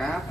ครับ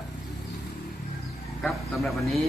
ครับสำหรับวันนี้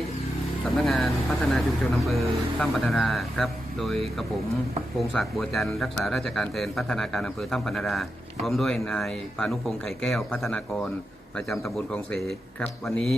สำนักงานพัฒนาชุมชนอำเภอถ้ำพัฒนาครับ โดยกระผมพงศักดิ์บัวจันทร์รักษาราชการแทนพัฒนาการอำเภอถ้ำพัฒนาราพร้อมด้วยนายปานุพงศ์ไข่แก้ว พัฒนากร ประจำตำบลคลองเสครับ วันนี้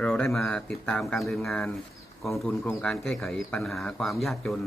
เราได้มาติดตามการดำเนินงานกองทุนโครงการแก้ไขปัญหาความยากจน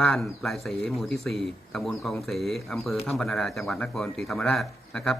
บ้านปลายเสหมู่ที่ 4ตำบลคลองเสอำเภอถ้ำพัฒนาราจังหวัดนครศรีธรรมราชนะครับ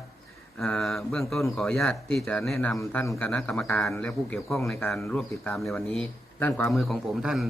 เอ่อเบื้องต้นขออนุญาตที่จะแนะนำท่านคณะกรรมการ และผู้เกี่ยวข้องในการร่วมติดตามในวันนี้ ด้านขวามือของผมท่าน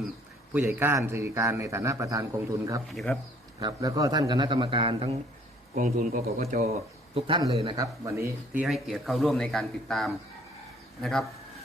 ผู้ใหญ่ก้านสิริการในฐานะประธานกองทุนครับครับครับ แล้วก็ท่านคณะกรรมการทั้งกองทุนกกกจทุกท่านเลยนะครับ วันนี้ที่ให้เกียรติเข้าร่วมในการติดตามนะครับ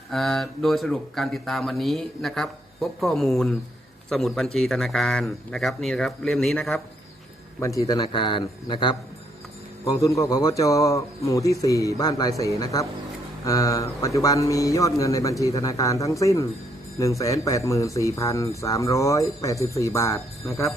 เอ่อโดยสรุปการติดตามวันนี้นะครับ พบข้อมูลสมุดบัญชีธนาคารนะครับนี่นะครับเล่มนี้นะครับ บัญชีธนาคารนะครับ กองทุนกกกจหมู่ที่ 4 บ้านปลายเสนะครับปัจจุบันมียอดเงินในบัญชีธนาคารทั้งสิ้น 184,384 บาทนะครับ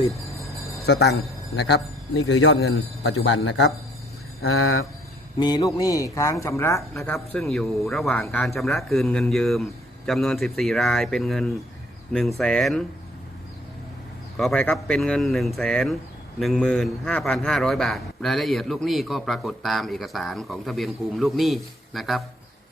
70 สตังค์นะครับ นี่คือยอดเงินปัจจุบันนะครับมีลูกหนี้ค้างชำระนะครับ ซึ่งอยู่ระหว่างการชำระคืนเงินยืมจำนวน 14 รายเป็นเงิน 1 0 0 0 0แสนขออภัยครับเป็นเงิน1 1 5 5 0 0 บาท รายละเอียดลูกหนี้ก็ปรากฏตามเอกสารของทะเบียนภูมิลูกหนี้นะครับ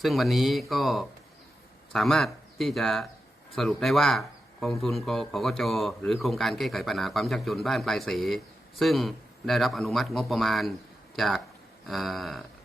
ซึ่งวันนี้ก็สามารถที่จะสรุปได้ว่ากองทุนกขกจหรือโครงการแก้ไขปัญหาความยากจนบ้านปลายเส ซึ่งได้รับอนุมัติงบประมาณจาก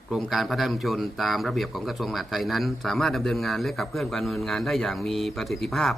กรมการพัฒนาชุมชนตามระเบียบของกระทรวงมหาดไทยนั้น สามารถดำเนินงานและขับเคลื่อนการดำเนินงานได้อย่างมีประสิทธิภาพ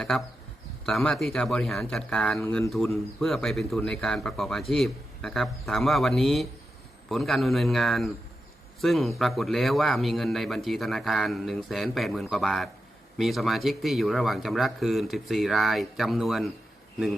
นะครับ สามารถที่จะบริหารจัดการเงินทุนเพื่อไปเป็นทุนในการประกอบอาชีพนะครับ ถามว่าวันนี้ผลการดำเนินงาน ซึ่งปรากฏแล้วว่ามีเงินในบัญชีธนาคาร 1 8 0 0 0 0 กว่าบาท มีสมาชิกที่อยู่ระหว่างชำระคืน 14 รายจำนวน 1 1 5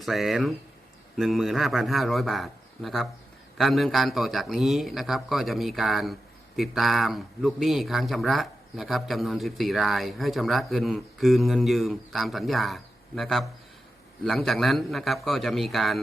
5 0 0 บาทนะครับ การดำเนินการต่อจากนี้นะครับก็จะมีการติดตามลูกหนี้ค้างชำระนะครับจำนวน 14 ราย ให้ชำระคืนคืนเงินยืมตามสัญญา นะครับ หลังจากนั้นนะครับก็จะมีการ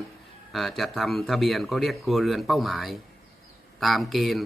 จัดทำทะเบียนก็เรียกครัวเรือนเป้าหมาย ตามเกณฑ์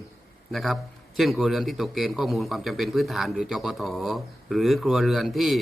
นะครับ เช่นครัวเรือนที่ตกเกณฑ์ข้อมูลความจำเป็นพื้นฐานหรือจปทหรือครัวเรือนที่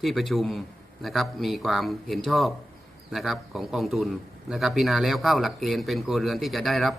ที่ประชุมนะครับมีความเห็นชอบนะครับของกองทุนนะครับพิจารณาแล้วเข้าหลักเกณฑ์เป็นครัวเรือนที่จะได้รับ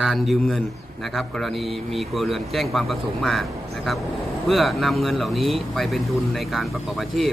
การยืมเงินนะครับ กรณีมีครัวเรือนแจ้งความประสงค์มานะครับ เพื่อนำเงินเหล่านี้ไปเป็นทุนในการประกอบอาชีพ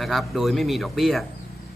นะครับ โดยไม่มีดอกเบี้ย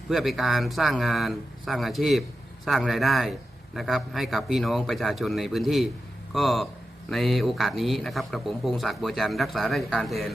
เพื่อเป็นการสร้างงานสร้างอาชีพ สร้างรายได้นะครับ ให้กับพี่น้องประชาชนในพื้นที่ ก็ในโอกาสนี้นะครับกระผมพงศักดิ์บัวจันทร์รักษาราชการแทน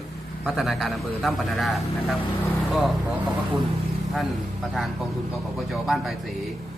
พัฒนาการอำเภอตั้มปนารานะครับ ก็ขอขอบพระคุณท่านประธานกองทุนกกกจบ้านปลายเส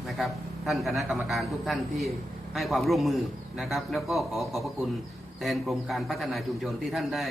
นะครับ ท่านคณะกรรมการทุกท่านที่ให้ความร่วมมือนะครับ แล้วก็ขอขอบพระคุณแทนกรมการพัฒนาชุมชนที่ท่านได้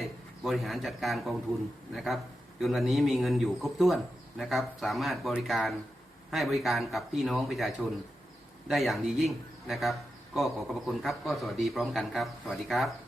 บริหารจัดการกองทุนนะครับ จนวันนี้มีเงินอยู่ครบถ้วนนะครับ สามารถบริการให้บริการกับพี่น้องประชาชนได้อย่างดียิ่งนะครับ ก็ขอขอบพระคุณครับ ก็สวัสดีพร้อมกันครับ สวัสดีครับ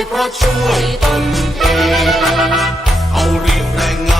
วยเพราะช่วยตนเองเอาเรียงแรงงาน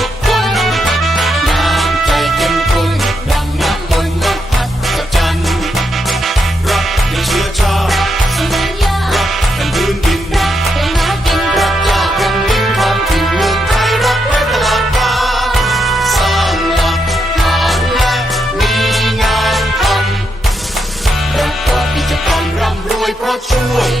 ง